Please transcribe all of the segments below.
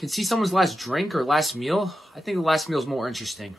Can see someone's last drink or last meal? I think the last meal is more interesting.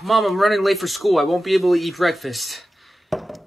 Mom, I'm running late for school. I won't be able to eat breakfast.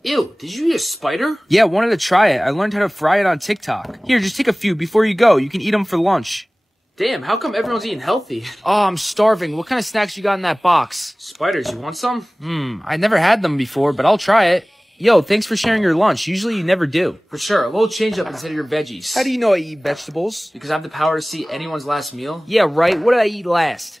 Ew, did you eat a spider? Yeah, wanted to try it. I learned how to fry it on TikTok. Here, just take a few before you go. You can eat them for lunch. Damn, how come everyone's eating healthy? Oh, I'm starving. What kind of snacks you got in that box? Spiders, you want some? Hmm, I never had them before, but I'll try it. Yo, thanks for sharing your lunch. Usually you never do. For sure, a little change up instead of your veggies. How do you know I eat vegetables? Because I have the power to see anyone's last meal. Yeah, right. What did I eat last?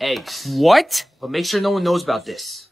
Eggs. What? But make sure no one knows about this.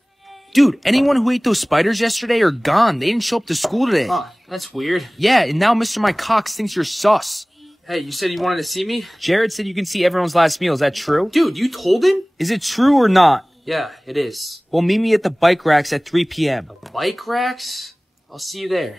Dude, anyone who ate those spiders yesterday are gone. They didn't show up to school today. Huh, that's weird. Yeah, and now Mr. Mike Cox thinks you're sus. Hey, you said you wanted to see me? Jared said you can see everyone's last meal. Is that true? Dude, you told him? Is it true or not? Yeah, it is. Well, meet me at the bike racks at 3 p.m. Bike racks? I'll see you there.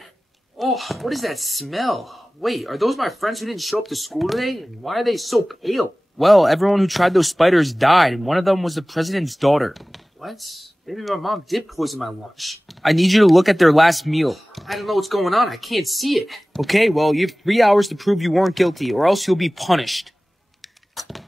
Oh, what is that smell? Wait, are those my friends who didn't show up to school today? And why are they so pale? Well, everyone who tried those spiders died, and one of them was the president's daughter. What? Maybe my mom did poison my lunch. I need you to look at their last meal. I don't know what's going on. I can't see it. Okay, well, you have three hours to prove you weren't guilty, or else you'll be punished.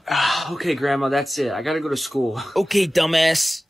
Ah, okay, Grandma, that's it. I gotta go to school. Okay, dumbass.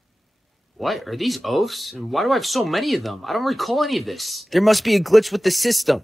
What? Are these oaths? And why do I have so many of them? I don't recall any of this. There must be a glitch with the system.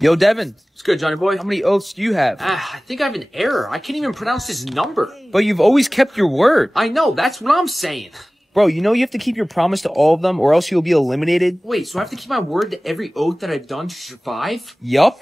Yo, Devin, It's good, Johnny boy. how many oaths do you have? Ah, I think I have an error. I can't even pronounce this number. But you've always kept your word. I know, that's what I'm saying. Bro, you know you have to keep your promise to all of them, or else you'll be eliminated? Wait, so I have to keep my word to every oath that I've done to survive? Yup.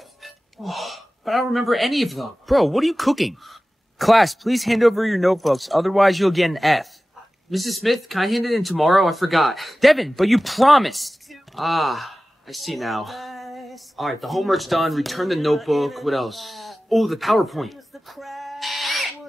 But I don't remember any of them. Bro, what are you cooking? Class, please hand over your notebooks, otherwise you'll get an F. Mrs. Smith, can I hand it in tomorrow? I forgot. Devin, but you promised. Ah, I see now. Alright, the homework's done. Return the notebook. What else? Oh, the PowerPoint.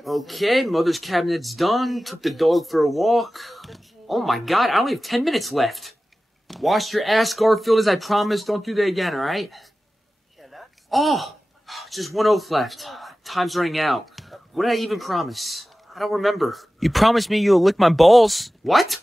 Okay, mother's cabinet's done. Took the dog for a walk. Oh my god, I only have 10 minutes left. Wash your ass, Garfield, as I promised. Don't do that again, alright? Oh, just one oath left. Time's running out. What did I even promise? I don't remember. You promised me you'll lick my balls. What?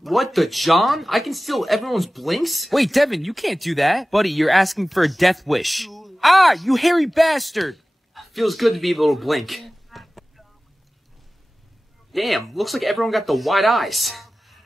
What the John? I can steal everyone's blinks? Wait, Devin, you can't do that. Buddy, you're asking for a death wish. Ah, you hairy bastard! Feels good to be able to blink. Damn, looks like everyone got the wide eyes.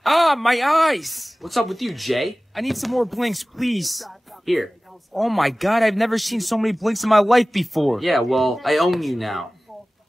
Ah, my eyes! What's up with you, Jay? I need some more blinks, please. Here. Oh my god, I've never seen so many blinks in my life before. Yeah, well, I own you now.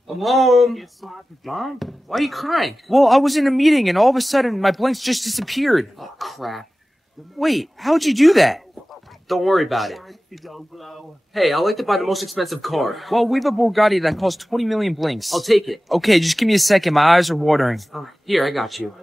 I'm home. Mom? Why are you crying? Well, I was in a meeting and all of a sudden my blinks just disappeared. Oh, crap. Wait, how'd you do that? Don't worry about it. Hey, I'd like to buy the most expensive car. Well, we have a Bugatti that costs 20 million blinks. I'll take it. Okay, just give me a second. My eyes are watering. Uh, here, I got you.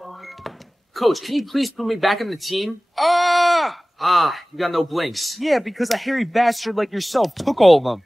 Coach, can you please put me back on the team? Ah! Ah, you got no blinks. Yeah, because a hairy bastard like yourself took all of them.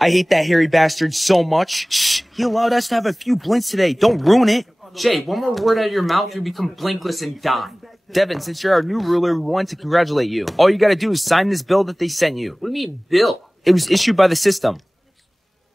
I hate that hairy bastard so much. Shh, he allowed us to have a few blinks today. Don't ruin it. Jay, one more word out of your mouth, you become blinkless and die. Devin, since you're our new ruler, we want to congratulate you. All you gotta do is sign this bill that they sent you. What do you mean, Bill? It was issued by the system.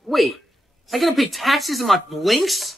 Wait, I gotta pay taxes on my blinks?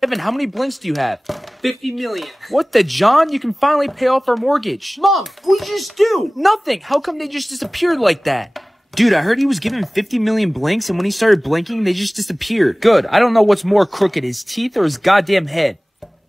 Devin, how many blinks do you have? 50 million. What the, John? You can finally pay off our mortgage. Mom, what did you just do? Nothing. How come they just disappeared like that? Dude, I heard he was given 50 million blinks, and when he started blinking, they just disappeared. Good. I don't know what's more crooked, his teeth or his goddamn head.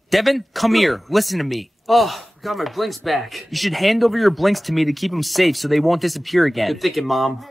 Devin, come here. Listen to me. Oh, I got my blinks back. You should hand over your blinks to me to keep them safe so they won't disappear again. Good thinking, Mom.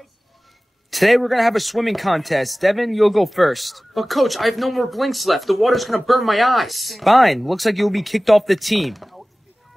Today we're gonna have a swimming contest. Devin, you'll go first. But Coach, I have no more blinks left. The water's gonna burn my eyes. Fine. Looks like you'll be kicked off the team.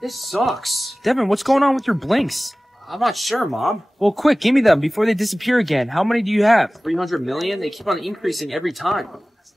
This sucks. Devin, what's going on with your blinks? I'm not sure, Mom. Well, quick, give me them before they disappear again. How many do you have? 300 million? They keep on increasing every time.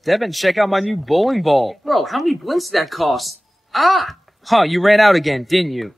Devin, check out my new bowling ball. Bro, how many blinks did that cost? Ah! Huh, you ran out again, didn't you?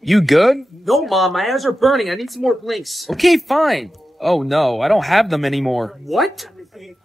You good? No, Mom, my eyes are burning. I need some more blinks. Okay, fine. Oh no, I don't have them anymore. What?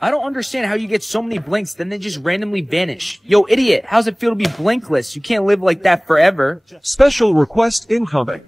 I don't understand how you get so many blinks, then they just randomly vanish. Yo, idiot, how's it feel to be blinkless? You can't live like that forever. Special request incoming.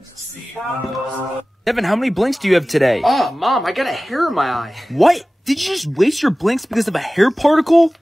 Devin, how many blinks do you have today? Oh, Mom, I got a hair in my eye. What? Did you just waste your blinks because of a hair particle?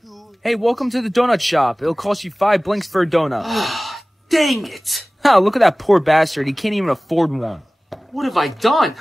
Hey, welcome to the donut shop. It'll cost you five blinks for a donut. Ah, dang it. Ha, look at that poor bastard. He can't even afford one. What have I done?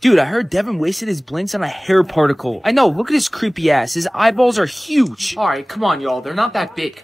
Dude, I heard Devin wasted his blinks on a hair particle. I know, look at his creepy ass. His eyeballs are huge. Alright, come on, y'all. They're not that big.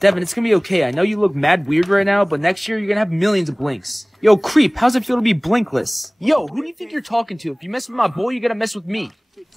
Devin, it's gonna be okay. I know you look mad weird right now, but next year you're gonna have millions of blinks. Yo, creep, how's it feel to be blinkless? Yo, who do you think you're talking to? If you mess with my boy, you gotta mess with me.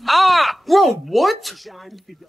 Ah! Bro, what?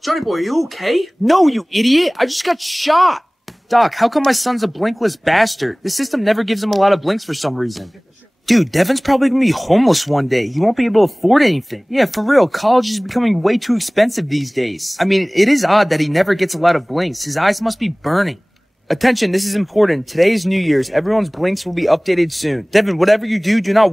Johnny boy, are you okay? No, you idiot! I just got shot! Doc, how come my son's a blinkless bastard? The system never gives him a lot of blinks for some reason. Dude, Devin's probably gonna be homeless one day. He won't be able to afford anything. Yeah, for real, college is becoming way too expensive these days. I mean, it is odd that he never gets a lot of blinks. His eyes must be burning. Attention, this is important. Today is New Year's. Everyone's blinks will be updated soon. Devin, whatever you do, do not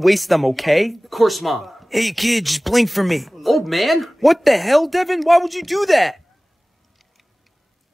waste them, okay? Of course, Mom. Hey kid, just blink for me. Old man? What the hell, Devin? Why would you do that?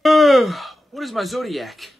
What is my zodiac?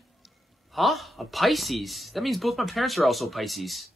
Huh? A Pisces? That means both my parents are also Pisces.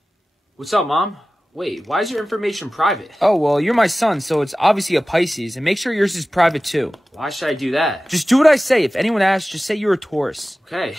What's up, Mom? Wait, why is your information private? Oh, well, you're my son, so it's obviously a Pisces, and make sure yours is private too. Why should I do that? Just do what I say. If anyone asks, just say you're a Taurus. Okay.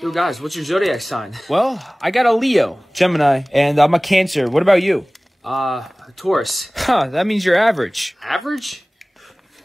Yo, guys, what's your zodiac sign? Well, I got a Leo, Gemini, and I'm a Cancer. What about you? Uh, a Taurus. Huh, that means you're average. Average?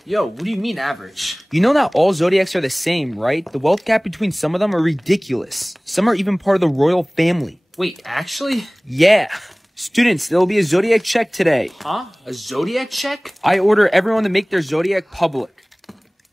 Yo, what do you mean average? You know not all zodiacs are the same, right? The wealth gap between some of them are ridiculous. Some are even part of the royal family. Wait, actually? Yeah. Students, there will be a zodiac check today. Huh? A zodiac check? I order everyone to make their zodiac public.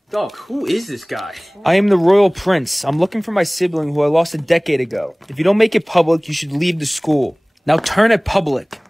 Dog, who is this guy? I am the royal prince. I'm looking for my sibling who I lost a decade ago. If you don't make it public, you should leave the school. Now turn it public.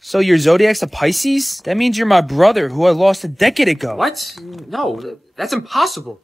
So your zodiac's a Pisces? That means you're my brother who I lost a decade ago. What? No, that's impossible.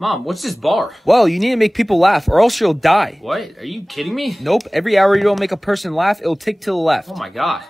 Mom, what's this bar? Well, you need to make people laugh or else you'll die. What? Are you kidding me? Nope, every hour you don't make a person laugh, it'll tick to the left. Oh my god.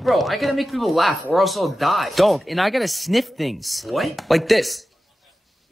Bro, I gotta make people laugh or else I'll die. Don't, and I gotta sniff things. What? Like this.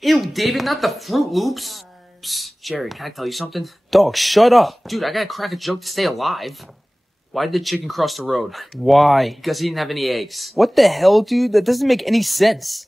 Ew, David, not the Froot Loops. Psst, Jerry, can I tell you something? Dog, shut up. Dude, I gotta crack a joke to stay alive. Why did the chicken cross the road? Why? Because he didn't have any eggs. What the hell, dude? That doesn't make any sense.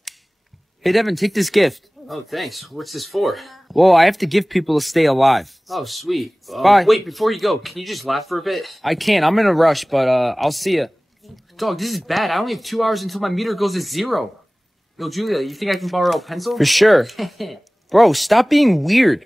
Hey, Devin, take this gift. Oh, thanks. What's this for? Well, I have to give people to stay alive. Oh, sweet. Um, Bye. Wait, before you go, can you just laugh for a bit? I can't. I'm in a rush, but uh, I'll see ya. Dog, this is bad. I only have two hours until my meter goes to zero. Yo, Julia, you think I can borrow a pencil? For sure. Bro, stop being weird.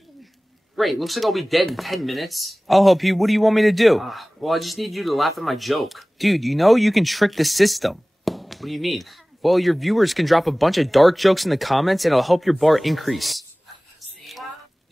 Great, looks like I'll be dead in ten minutes. I'll help you. What do you want me to do? Ah, well, I just need you to laugh at my joke. Dude, you know you can trick the system. What do you mean? Well, your viewers can drop a bunch of dark jokes in the comments and it'll help your bar increase.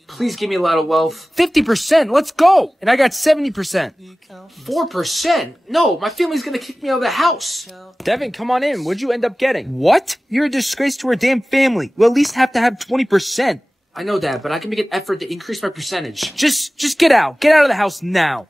Please give me a lot of wealth. 50%, let's go! And I got 70%. Four percent? No, my family's gonna kick me out of the house. Devin, come on in. What'd you end up getting? What? You're a disgrace to our damn family. You at least have to have 20%. I know that, but I can make an effort to increase my percentage. Just, just get out. Get out of the house now.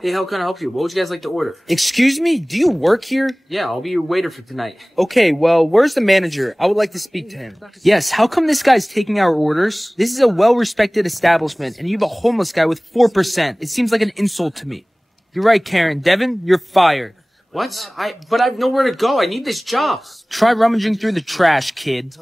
Hey, how can I help you? What would you guys like to order? Excuse me? Do you work here? Yeah, I'll be your waiter for tonight. Okay, well, where's the manager? I would like to speak to him. Yes, how come this guy's taking our orders? This is a well-respected establishment, and you have a homeless guy with 4%. It seems like an insult to me. You're right, Karen. Devin, you're fired. What? I, but I have nowhere to go. I need this job. Try rummaging through the trash, kid.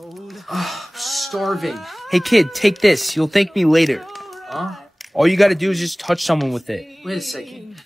Starving. Hey, kid, take this. You'll thank me later. Huh? All you gotta do is just touch someone with it. Wait a second.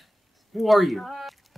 Who are you?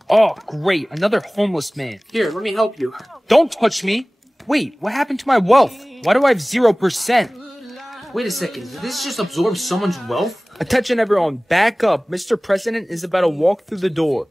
Oh, great. Another homeless man. Here, let me help you. Don't touch me. Wait, what happened to my wealth? Why do I have 0%? Wait a second. Did this just absorb someone's wealth? Attention everyone, back up. Mr. President is about to walk through the door.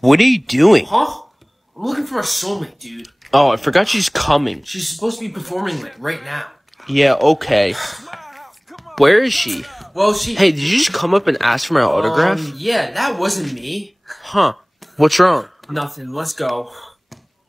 What are you doing? Huh? I'm looking for a soulmate, dude. Oh, I forgot she's coming. She's supposed to be performing like right now. Yeah, okay. Where is she? Well, she. Hey, did you just come up and ask for my autograph? Um, yeah, that wasn't me. Huh. What's wrong? Nothing. Let's go.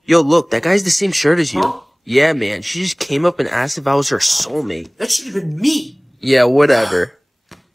Yo, look, that guy's the same shirt as you. Huh? Yeah, man. She just came up and asked if I was her soulmate. That should have been me. Yeah, whatever.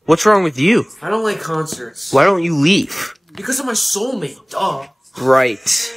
What's wrong with you? I don't like concerts. Why don't you leave? Because of my soulmate. Duh. Right.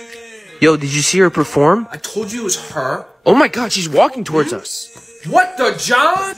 Yo, did you see her perform? I told you it was her. Oh my god, she's walking towards us. What the John?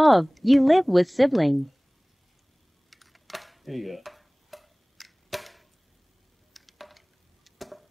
Of, you live with siblings.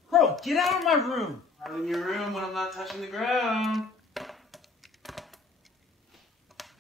Bro, get out of my room. I'm in your room when I'm not touching the ground.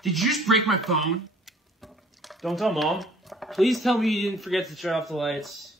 Did you just break my phone? Don't tell mom. Please tell me you didn't forget to turn off the lights.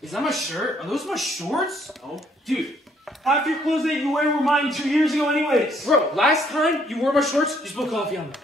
Is that my shirt? Are those my shorts? Oh, dude. Half your clothes that you wear were mine two years ago, anyways. Bro, last time you wore my shorts, you spilled coffee on them.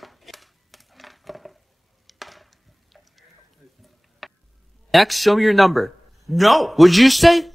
Next, show me your number. No. What'd you say?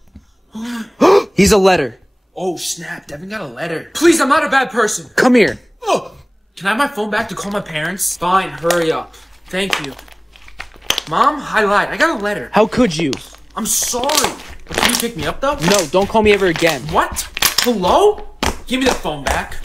He's a letter. Oh, snap. Devin got a letter. Please, I'm not a bad person. Come here. Oh. Can I have my phone back to call my parents? Fine, hurry up. Thank you. Mom, I lied. I got a letter. How could you? I'm sorry. But can you pick me up, though? No, don't call me ever again. What? Hello? Give me the phone back.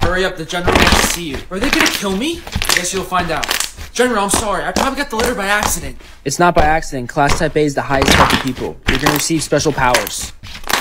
Hurry up, the general wants to see you. Are they gonna kill me? I guess you'll find out. General, I'm sorry. I probably got the letter by accident. It's not by accident. Class type A is the highest type of people. You're gonna receive special powers.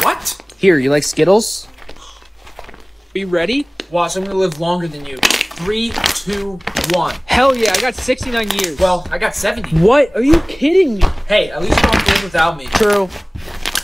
What? Here, you like Skittles? Are you ready? Watch, I'm gonna live longer than you. Three, two, one. Hell yeah, I got 69 years. Well, I got 70. what? Are you kidding me? Hey, at least you don't live without me. True.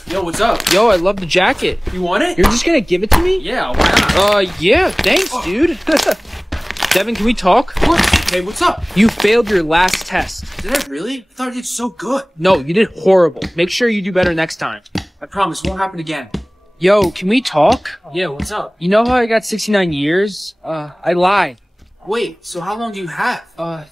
Yo, what's up? Yo, I love the jacket. You want it? You're just gonna give it to me? Yeah, why not? Uh, yeah, thanks, dude. Devin, can we talk? What? Hey, what's up? You failed your last test. Did I really? I thought I did so good. No, you did horrible. Make sure you do better next time. I promise, won't happen again. Yo, can we talk? Yeah, what's up? You know how I got 69 years? Uh, I lied. Wait, so how long do you have? Uh,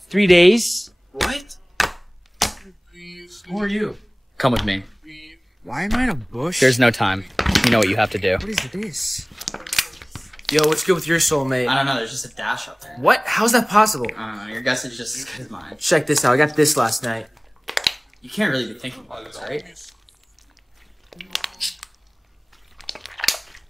three days? What? Who are you? Come with me. Why am I in a bush? There's no time. You know what you have to do. What is this? Yo, what's good with your soulmate? I don't know. There's just a dash up there. What? How's that possible? I don't know. Your guess is just as good as mine. Check this out. I got this last night. You can't really be thinking about this, right?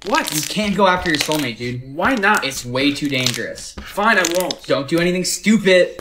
What? You can't go after your soulmate, dude. Why not? It's way too dangerous. fine. I won't. Don't do anything stupid.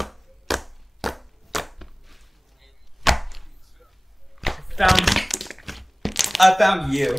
Found. I found you.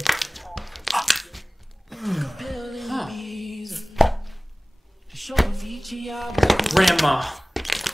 Grandma.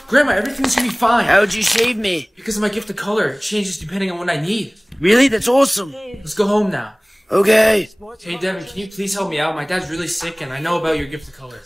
Grandma, everything's gonna be fine. How'd you save me? Because of my gift of color, it changes depending on what I need. Really? That's awesome. Let's go home now. Okay. Hey, Devin, can you please help me out? My dad's really sick, and I know about your gift of color.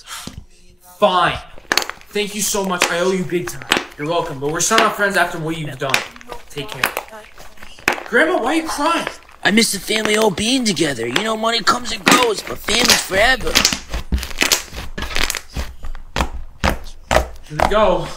Fine. Thank you so much. I owe you big time. You're welcome, but we're still not friends after what you've done. Take care. Grandma, why are you crying? I miss the family all being together. You know, money comes and goes, but family's forever. Here we go.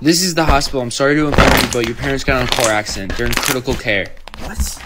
This is the hospital. I'm sorry to inform you, but your parents got in a car accident. They're in critical care. What?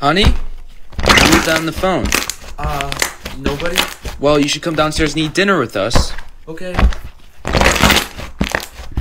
Honey? Who was that on the phone? Uh, nobody? Well, you should come downstairs and eat dinner with us. Okay.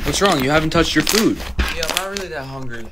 What's wrong? You haven't touched your food. Yeah, I'm not really that hungry.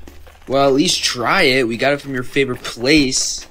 Well, at least try it. We got it from your favorite place.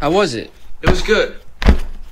How was it? It was good.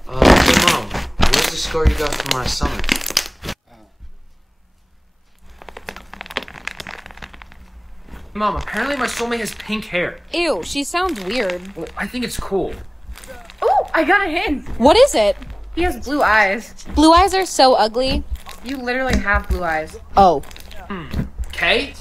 Uh, hey, Mom, where's the scar you got from my summer? Mom, apparently my soulmate has pink hair. Ew, she sounds weird. I think it's cool. Oh, I got a hint. What is it? He has blue eyes. Blue eyes are so ugly. You literally have blue eyes. Oh. Okay?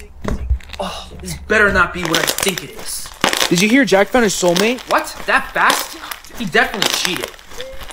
Oh, this better not be what I think it is. Did you hear Jack found his soulmate? What? That fast? He definitely cheated.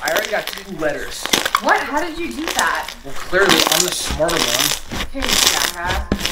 I already got two letters. What? How did you do that? Well, clearly I'm the smarter one. Hey, jackass.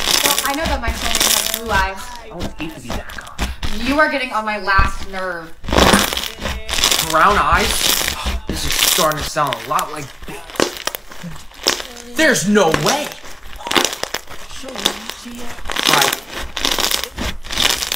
Well, I know that my soulmate has blue eyes. I would hate to be that guy. You are getting on my last nerve. Brown eyes? This is starting to sound a lot like bait. There's no way! Right.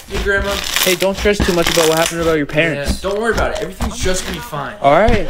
Hey, Grandma. Hey, don't stress too much about what happened about your Yeah, parents. don't worry about it. Everything's just gonna be fine. Alright.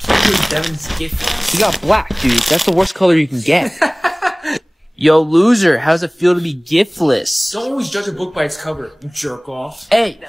Can't Devin's gift. You got black, dude. That's the worst color you can get. Yo, loser, how's it feel to be giftless? Don't always judge a book by its cover, you jerk off. Hey,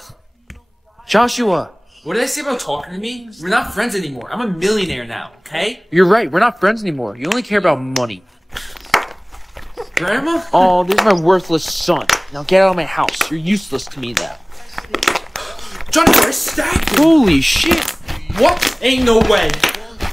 Joshua, What did I say about talking to me? We're not friends anymore. I'm a millionaire now, okay? you're right. We're not friends anymore. You only care about money. Grandma? Oh, this is my worthless son. Now get out of my house. You're useless to me now. Johnny, I stacked him! Holy shit. What? Ain't no way.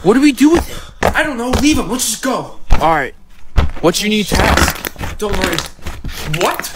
What do we do with him? I don't know. Leave him. Let's just go. Alright. What's your new task? Don't worry. What?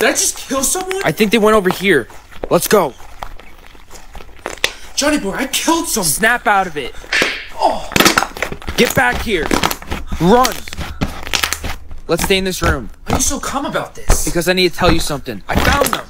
Did I just kill someone? I think they went over here. Let's go. Johnny boy, I killed someone. Snap out of it. Oh. Get back here. Run. let's stay in this room. Why are you so calm about this? Because I need to tell you something. I found them.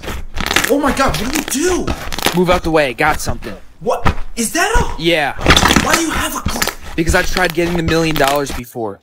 Oh my god, what do you do? Move out the way, I got something. What? Is that a... Yeah, Why do you have a... because I tried getting the million dollars before.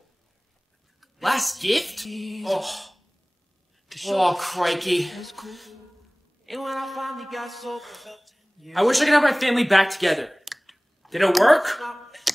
Last gift? Oh. Oh, crikey. I wish I could have my family back together. Did it work?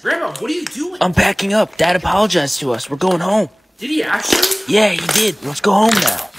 Grandma, what are you doing? I'm packing up. Dad apologized to us. We're going home. Did he actually? Yeah, he did. Let's go home now.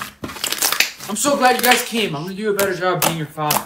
I'm so glad you guys came. I'm gonna do a better job being your father.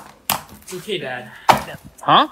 It's okay, Dad. Huh?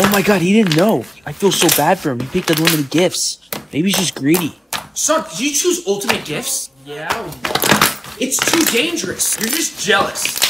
Oh my god, he didn't know. I feel so bad for him. He picked unlimited gifts. Maybe he's just greedy. Son, did you choose ultimate gifts? Yeah. It's too dangerous. You're just jealous.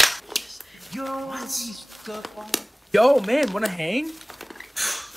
Yo, man, wanna hang?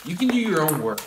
You can do your own work.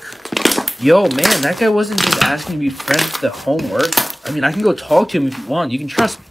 Yo, man, that guy wasn't just asking to be friends with the homework. I mean, I can go talk to him if you want. You can trust me.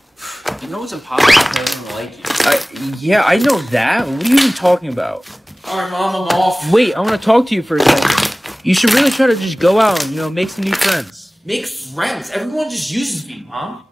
You know it's impossible if he doesn't like you. I, yeah, I know that. What are you even talking about? Alright, Mom, I'm off. Wait, I want to talk to you for a second. You should really try to just go out and, you know, make some new friends. Make friends. Everyone just uses me, Mom.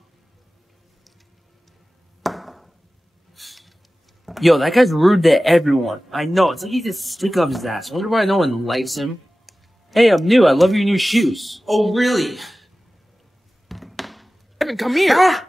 Yo, that guy's rude to everyone. I know. It's like he's just stick up his ass. I wonder why no one likes him. Hey, I'm new. I love your new shoes. Oh, really? Evan, come here. Ah!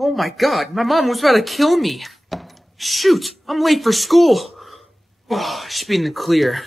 Oh my god, my mom was about to kill me. Shoot, I'm late for school. Oh, I should be in the clear.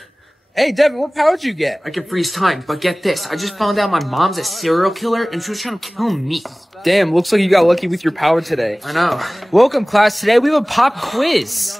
Hey, Devin, what power did you get? I can freeze time, but get this. I just found out my mom's a serial killer and she was trying to kill me. Damn, looks like you got lucky with your power today. I know. Welcome, class. Today we have a pop quiz.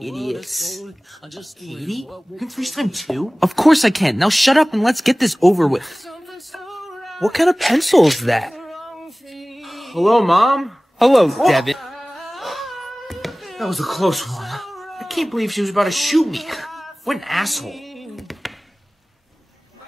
Idiots. Katie? You can freeze time too? Of course I can. Now shut up and let's get this over with. What kind of pencil is that? Hello, Mom? Hello, oh. Devin. That was a close one. I can't believe she was about to shoot me. What an asshole. FBI,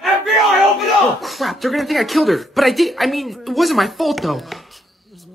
open up! Oh crap, they're gonna think I killed her. But I did, I mean, it wasn't my fault though.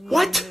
What?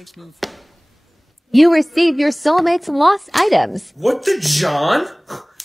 You received your soulmate's lost items. What the John?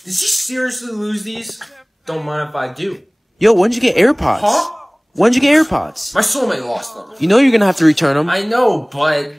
Does he seriously lose these? Don't mind if I do. Yo, when'd you get AirPods? Huh? When'd you get AirPods? My soulmate lost them. You know you're gonna have to return them. I know, but...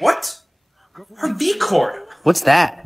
What? Her V-cord. What's that?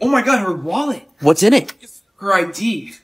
Oh my god, her wallet. What's in it? Her ID.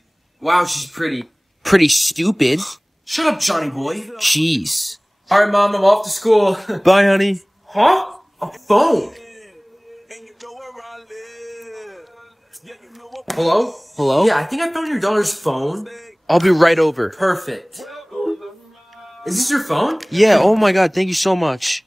Wow, she's pretty. Pretty stupid. Shut up, Johnny boy. Jeez. Alright, Mom, I'm off to school. Bye, honey. huh? A phone? Hello? Hello? Yeah, I think I found your daughter's phone. I'll be right over. Perfect. Is this your phone? Yeah, oh my god, thank you so much.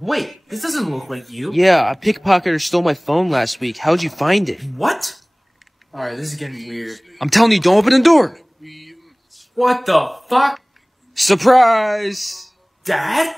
Wait, this doesn't look like you. Yeah, a pickpocketer stole my phone last week. How'd you find it? What? Alright, this is getting weird. I'm telling you, don't open the door. What the fuck? Surprise! Dad?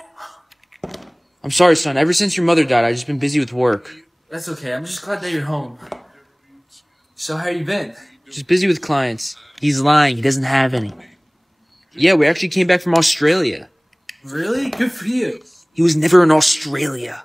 I'm sorry, son. Ever since your mother died, I've just been busy with work. That's okay, I'm just glad that you're home. So how you been? Just busy with clients. He's lying. He doesn't have any. Yeah, we actually came back from Australia. Really? Good for you. He was never in Australia.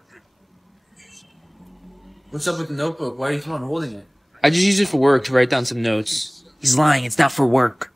What's up with the notebook? Why are you keep on holding it? I just use it for work to write down some notes. He's lying. It's not for work.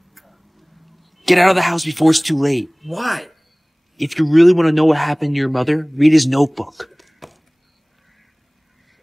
Get out of the house before it's too late. Why? If you really want to know what happened to your mother, read his notebook.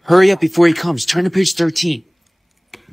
Hurry up before he comes. Turn to page 13.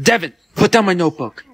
Devin, put down my notebook.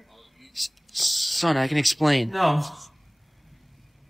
S- son, I can explain. No.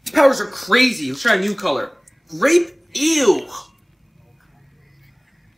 These powers are crazy. Let's try a new color. Grape? Ew.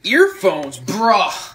Earphones? Bruh.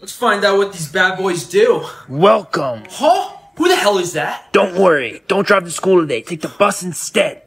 Let's find out what these bad boys do. Welcome. Huh? Who the hell is that? Don't worry. Don't drive to school today. Take the bus instead.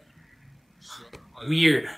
Weird.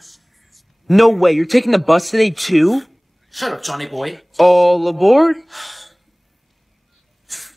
No way. You're taking the bus today too? Shut up, Johnny boy. All aboard?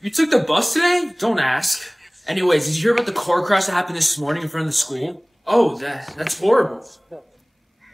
You took the bus today? Don't ask. Anyways, did you hear about the car crash that happened this morning in front of the school? Oh, that that's horrible.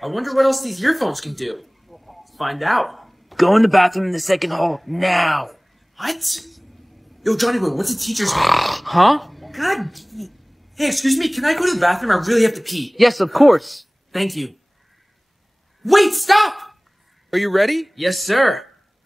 I wonder what else these earphones can do. Find out. Go in the bathroom in the second hall. Now. What? Yo, Johnny boy, what's the teacher's name? Huh? God. Hey, excuse me, can I go to the bathroom? I really have to pee. Yes, of course. Thank you. Wait, stop! Are you ready? Yes, sir.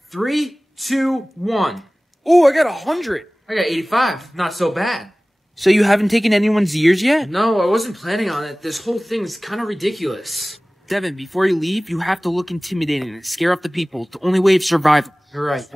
Three, two, one. Oh, I got a hundred. I got 85. Not so bad. So you haven't taken anyone's ears yet? No, I wasn't planning on it. This whole thing's kind of ridiculous. Devin, before you leave, you have to look intimidating and scare off the people. It's the only way of survival. You're right.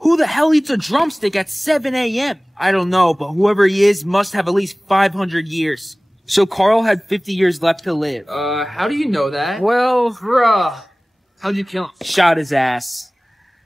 Who the hell eats a drumstick at 7 a.m.? I don't know, but whoever he is must have at least 500 years. So Carl had 50 years left to live. Uh, how do you know that? Well, Bruh. How'd you kill him? shot his ass.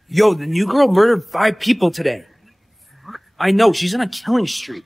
Yo, the new girl murdered five people today. I know, she's on a killing streak.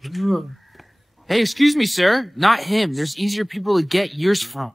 hey, excuse me, sir. Not him. There's easier people to get years from.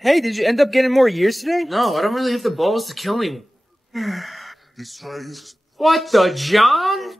Hey, did you end up getting more years today? No, I don't really have the balls to kill anyone. what the, John?